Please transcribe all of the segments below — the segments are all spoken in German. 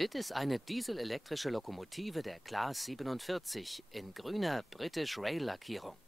Dit ist eine dieselelektrische Lokomotive der Class 47 in grüner British Rail Lackierung.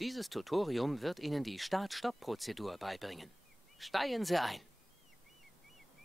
Dieses Tutorium wird Ihnen die Start-Stopp-Prozedur beibringen. Steigen Sie ein.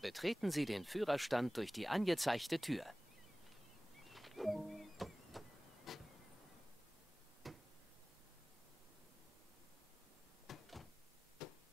Betreten Sie den Führerstand durch die angezeigte Tür.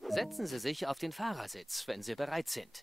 Setzen Sie sich auf den Fahrersitz, wenn Sie bereit sind.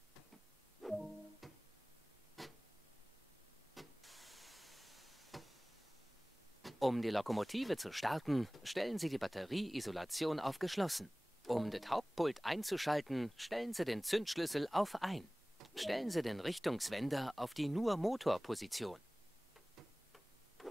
Um die Lokomotive zu starten, stellen Sie die Batterieisolation auf geschlossen. Um das Hauptpult einzuschalten, stellen Sie den Zündschlüssel auf ein. Stellen Sie den Richtungswender auf die Nur-Motor-Position.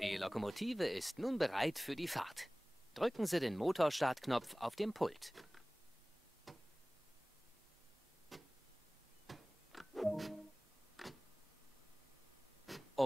Die Lokomotive ist nun bereit für die Fahrt. Drücken Sie den Motorstartknopf auf dem Pult.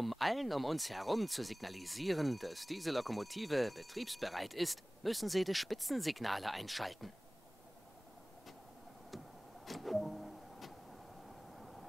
Um allen um uns herum zu signalisieren, dass diese Lokomotive betriebsbereit ist, müssen Sie die Spitzensignale einschalten.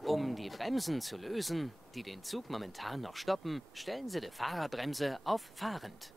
Um die Bremsen zu lösen, die den Zug momentan noch stoppen, stellen Sie die Fahrerbremse auf fahrend.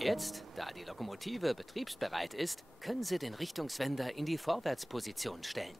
Jetzt, da die Lokomotive betriebsbereit ist, können Sie den Richtungswender in die Vorwärtsposition stellen.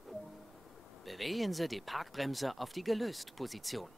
Bewegen Sie die Parkbremse auf die Gelöst-Position.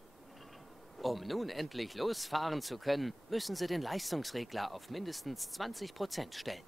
Um nun endlich losfahren zu können, müssen Sie den Leistungsregler auf mindestens 20% stellen.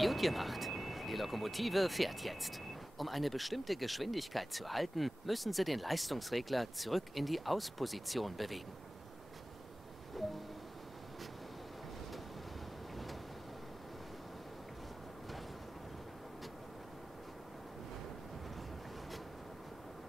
Gut gemacht. Die Lokomotive fährt jetzt. Um eine bestimmte Geschwindigkeit zu halten, müssen Sie den Leistungsregler zurück in die Ausposition bewegen.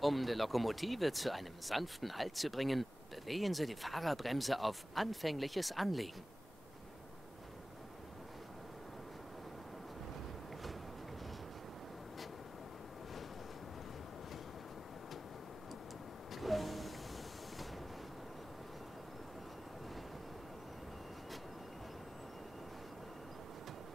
Um die Lokomotive zu einem sanften Halt zu bringen, bewegen Sie die Fahrerbremse auf anfängliches Anlegen.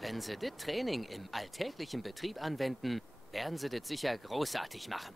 Wenn Sie das Training im alltäglichen Betrieb anwenden, werden Sie das sicher großartig machen.